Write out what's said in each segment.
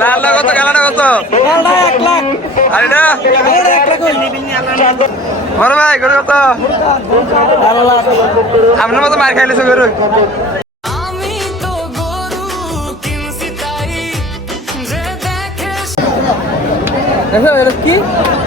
লালটা কত কালাটা কত এক লাখ আর এটা লাখ বড় ভাই গরু কত? আপনার মতো মার খাইলেছো গরু। আমি তো গরু কিনছি তাই যে দেখে এটা কি?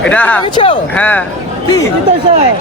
এটা দেখেছ? হ্যাঁ।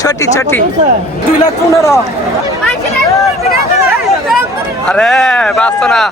ছোটি, ছোটি। দুই লাখ পনেরো। আরে বাঁচতো না।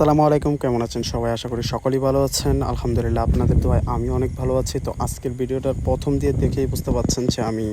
আসসালামু আলাইকুম, কেমন আছেন সবাই? আশা করি সকলেই ভালো আছেন। আলহামদুলিল্লাহ, আপনাদের দোয়ায় আমি অনেক ভালো আছি। তো আজকের ভিডিওটার প্রথম দিয়ে দেখেই বুঝতে পারছেন যে আমি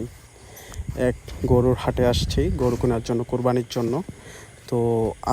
এক গরুর হাটে আসছি, গরু কেনার জন্য, কোরবানির জন্য। তো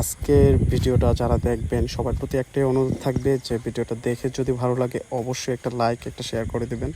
আজকের ভিডিওটা যারা দেখবেন, সবার প্রতি একটাই অনুরোধ থাকবে যে ভিডিওটা দেখে যদি ভালো লাগে, অবশ্যই একটা লাইক, একটা শেয়ার করে দেবেন।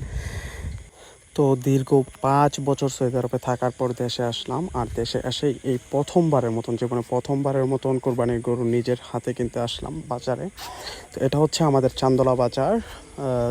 তো দীর্ঘ পাঁচ বছর সৌদি আরবে থাকার পর দেশে আসলাম, আর দেশে এসেই এই প্রথমবারের মতন, জীবনে প্রথমবারের মতন কোরবানির গরু নিজের হাতে কিনতে আসলাম বাজারে। তো এটা হচ্ছে আমাদের চান্দলা বাজার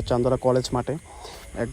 চান্দলা কলেজ মাঠে। এক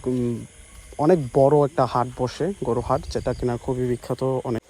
অনেক বড় একটা হাট বসে গরু হাট, যেটা কিনা খুবই বিখ্যাত, অনেক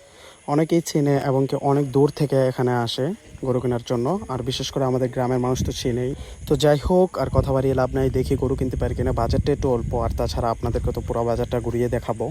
অনেকেই চেনে এবং কি অনেক দূর থেকে এখানে আসে গরু কেনার জন্য। আর বিশেষ করে আমাদের গ্রামের মানুষ তো চেনেই। তো যাই হোক আর কথা বাড়িয়ে লাভ নাই দেখি গরু কিনতে পারি কিনা। বাজারটা একটু অল্প আর তাছাড়া আপনাদেরকে তো পুরো বাজারটা ঘুরিয়ে দেখাবো।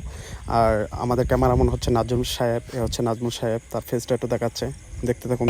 আর আমাদের ক্যামেরামন হচ্ছে নাজমুল সাহেব এ হচ্ছে নাজমুল সাহেব তার ফেসটা একটু দেখাচ্ছে। দেখতে থাকুন।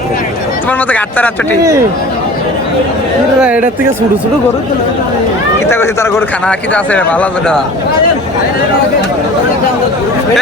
তোমার মতো এটার থেকে ছোট ছোট গরু কিতা করছি তার গরু খানা? কিতা আছে ভালো আছে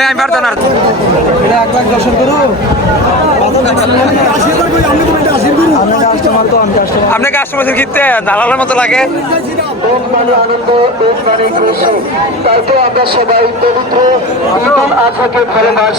আমি পারতাম না এক লাখ দর্শন করু আমি কাস্টমার তো আমি কাস্টমার আপনি কাস্টমার কিনতে দালালের মতো লাগে।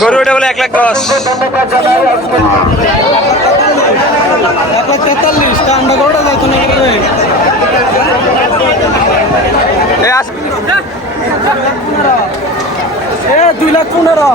গরু এটা বলে এক লাখ দশ। এক লাখ তেতাল্লিশ ঠান্ডা গরুটা যাইতো না এই আস এ দুই লাখ পনেরো।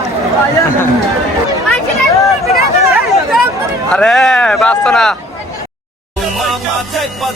আরে বাঁচতো না।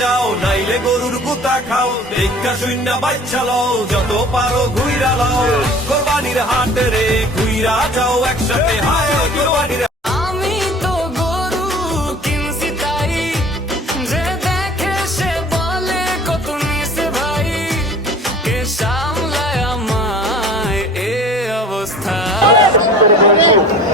যাও নাইলে গরুর গুতা খাও দেখা শূন্য বাচ্চা লও যত পারো ঘুইরা লাও কোরবানির হাট রে ঘুইরা যাও একসাথে। হায় কোরবানির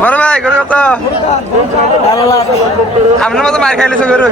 বড় ভাই গরু কত? আপনার মতো মার খাইলেছো গরু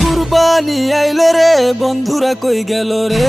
কুরবানি আইলো রে, বন্ধুরা কই গেল রে?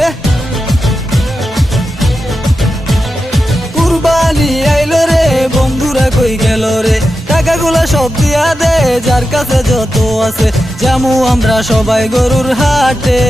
কুরবানি আইলো রে, বন্ধুরা কই গেল রে? টাকাগুলো সব দিয়া দে যার কাছে যত আছে। জামু আমরা সবাই গরুর হাটে।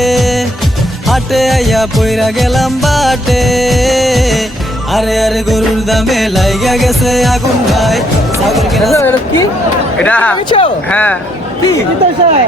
হাটে আইয়া পইরা গেলাম বাটে। আরে আরে গরুর দামে লাইগা গেছে আগুন ভাই। ছাগল কেনা কি? এটা? হ্যাঁ। কি?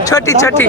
ছোটি ছোটি?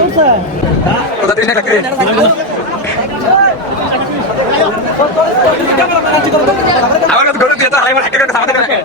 আমার কাছে গরু দিয়ে তো মাস একটা রাখে।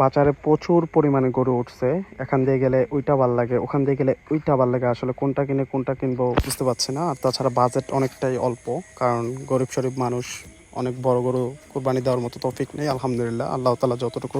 বাজারে প্রচুর পরিমাণে গরু উঠছে। এখান দিয়ে গেলে ওইটা ভালো লাগে, ওখান দিয়ে গেলে ওইটা ভালো লাগে। আসলে কোনটা কিনে, কোনটা কিনবো বুঝতে পারছি না। আর তাছাড়া বাজেট অনেকটাই অল্প, কারণ গরিব শরীফ মানুষ অনেক বড় গরু কোরবানি দেওয়ার মতো তৌফিক নেই, আলহামদুলিল্লাহ। আল্লাহ তালা যতটুকু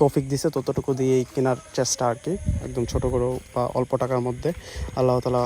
তৌফিক দিছে, ততটুকু দিয়েই কেনার চেষ্টা আর কি, একদম ছোট গরু বা অল্প টাকার মধ্যে। আল্লাহ তালা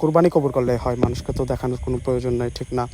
কোরবানি কবর করলে হয়, মানুষকে তো দেখানোর কোনো প্রয়োজন নেই, ঠিক না।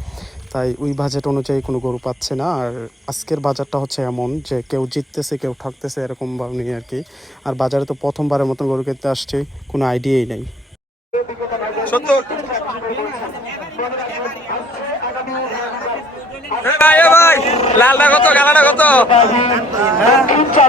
তাই ওই বাজেট অনুযায়ী কোনো গরু পাচ্ছে না। আর আজকের বাজারটা হচ্ছে এমন যে কেউ জিততেছে কেউ ঠকতেছে এরকম ভাব নিয়ে আর কি। আর বাজারে তো প্রথমবারের মতন গরু কিনতে আসছে কোনো আইডিয়াই নেই। লালটা কত গালাটা কত?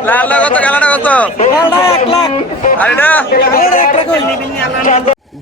লালটা কত গালাটা কত?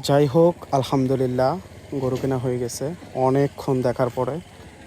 যাই হোক আলহামদুলিল্লাহ। গরু কেনা হয়ে গেছে। অনেকক্ষণ দেখার পরে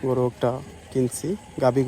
গরু একটা কিনছি। গাবি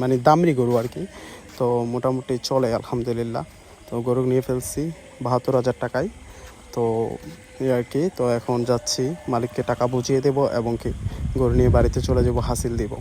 মানে দামরি গরু আর কি। তো মোটামুটি চলে, আলহামদুলিল্লাহ। তো গরু নিয়ে ফেলছি বাহাত্তর হাজার টাকায়। তো এই আর কি, তো এখন যাচ্ছি, মালিককে টাকা বুঝিয়ে দেব এবং কি গরু নিয়ে বাড়িতে চলে যাব, হাসিল দিব।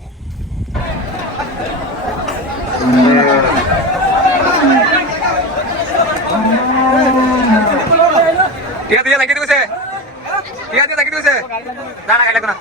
আছে লাগিয়ে দিয়েছে ঠিক আছে না না না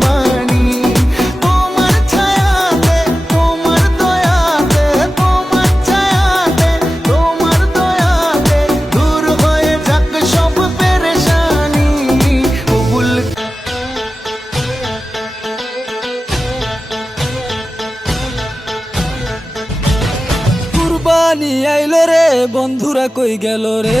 কই গেল রে?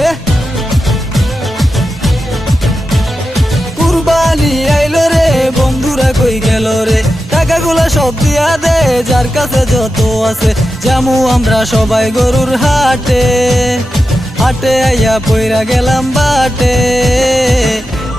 কুরবানি আইলো রে, বন্ধুরা কই গেল রে? টাকাগুলা সব দিয়া দে, যার কাছে যত আছে। জামু আমরা সবাই গরুর হাটে হাটে আইয়া পইরা গেলাম বাটে।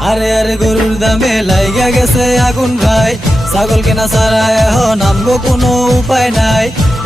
আরে আরে, গরুর দামে লাইগা গেছে আগুন ভাই। ছাগল কেনা ছাড়া এখন নামবো কোনো উপায় নাই।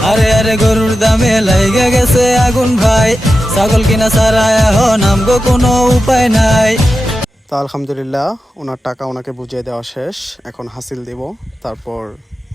আরে আরে, গরুর দামে লাইগা গেছে আগুন ভাই। ছাগল কিনা ছাড়া এখন নামবো কোনো উপায় নাই। তো আলহামদুলিল্লাহ, ওনার টাকা ওনাকে বুঝিয়ে দেওয়া শেষ। এখন হাসিল দেব, তারপর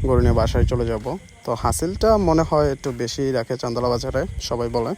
গরু নিয়ে বাসায় চলে যাব। তো হাসিলটা মনে হয় একটু বেশি রাখে চান্দলা বাজারে, সবাই বলে।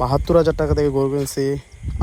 বাহাত্তর হাজার টাকা থেকে গরু কিনছি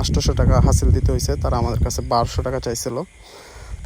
আটশোশো টাকা হাসিল দিতে হয়েছে, তারা আমাদের কাছে বারোশো টাকা চাইছিল।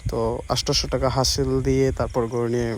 তো আটশোশো টাকা হাসিল দিয়ে তারপর গরু নিয়ে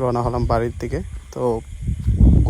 রওনা হলাম বাড়ির দিকে। তো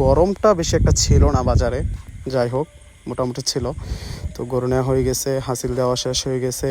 গরমটা বেশি একটা ছিল না বাজারে, যাই হোক, মোটামুটি ছিল। তো গরু নেওয়া হয়ে গেছে, হাসিল দেওয়া শেষ হয়ে গেছে।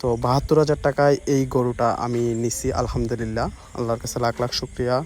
তো বাহাত্তর হাজার টাকায় এই গরুটা আমি নিছি, আলহামদুলিল্লাহ। আল্লাহর কাছে লাখ লাখ শুক্রিয়া।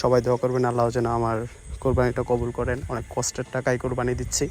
সবাই দোয়া করবেন, আল্লাহ যেন আমার কোরবানিটা কবুল করেন, অনেক কষ্টের টাকায় কোরবানি দিচ্ছি।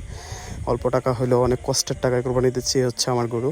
অল্প টাকা হলেও অনেক কষ্টের টাকায় কোরবানি দিচ্ছি হচ্ছে আমার গরু।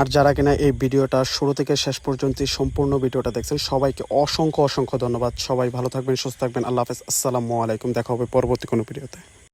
আর যারা কিনা এই ভিডিওটা শুরু থেকে শেষ পর্যন্ত সম্পূর্ণ ভিডিওটা দেখছেন, সবাইকে অসংখ্য অসংখ্য ধন্যবাদ। সবাই ভালো থাকবেন, সুস্থ থাকবেন। আল্লাহ হাফেজ। আসসালামু আলাইকুম। দেখা হবে পরবর্তী কোনো ভিডিওতে।